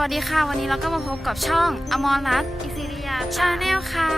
วัสดีค่ะ วันนี้เราก็มาพบกับช่องอมรรัตน์อิสิริยาชาแนลค่ะ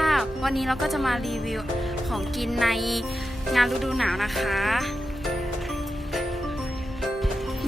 วันนี้เราก็จะมารีวิวของกินในงานฤดูหนาวนะคะ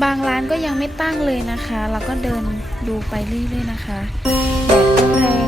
บางร้านก็ยังไม่ตั้งเลยนะคะ เราก็เดินดูไปเรื่อยๆนะคะแดดก็แรง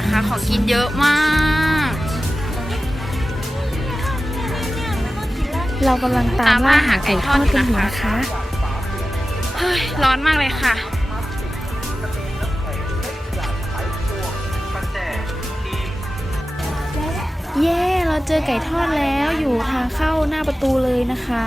นอะไรดีนะคะ ของกินเยอะมาก เรากำลังตามล่าหาไก่ทอดกันอยู่นะคะ เฮ้ย ร้อนมากเลยค่ะ เย้เราเจอไก่ทอดแล้วอยู่ทางเข้าหน้าประตูเลยนะคะ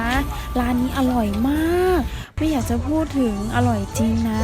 ร้านนี้อร่อยมาก ไม่อยากจะพูดถึงอร่อยจริงนะ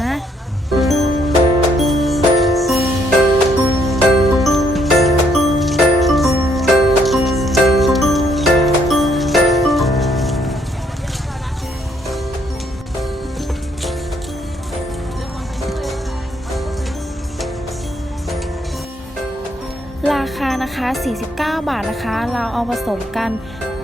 ราคานะคะ 49 บาทนะคะ เราเอาผสมกัน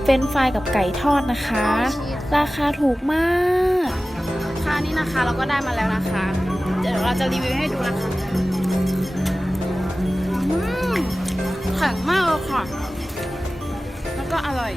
เฟรนฟรายกับไก่ทอดนะคะ ราคาถูกมากค่ะนี่นะคะเราก็ได้มาแล้วนะคะ เดี๋ยวเราจะรีวิวให้ดูนะคะแข็งมากเลยค่ะ แล้วก็อร่อย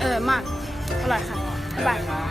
เออมาก อร่อยค่ะบายบาย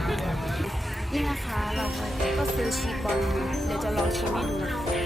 นี่นะคะเราก็ซื้อชีสบอลมาเดี๋ยวจะลองชิมให้ดูนะคะ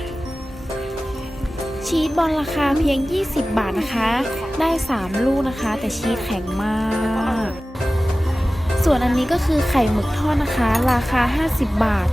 ชีสบอลราคาเพียง 20 บาทนะคะ ได้ 3 ลูกนะคะ แต่ชีสแข็งมาก ส่วนอันนี้ก็คือไข่หมึกทอดนะคะ ราคา 50 บาท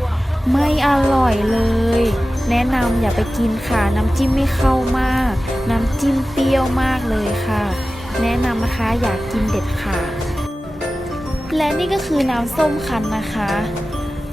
ไม่อร่อยเลย แนะนำอย่าไปกินค่ะ น้ำจิ้มไม่เข้ามาก น้ำจิ้มเปรี้ยวมากเลยค่ะ แนะนำนะคะอยากกินเด็ดขาดและนี่ก็คือน้ำส้มคั้นนะคะ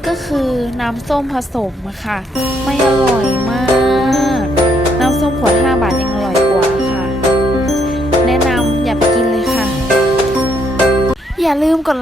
ก็คือน้ำส้มผสมอะค่ะ ไม่อร่อย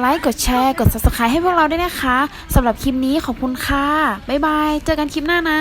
ไลค์ กดแชร์ กด subscribe ให้พวกเราด้วยนะคะสำหรับคลิปนี้ขอบคุณค่ะ บ๊ายบาย เจอกันคลิปหน้านะ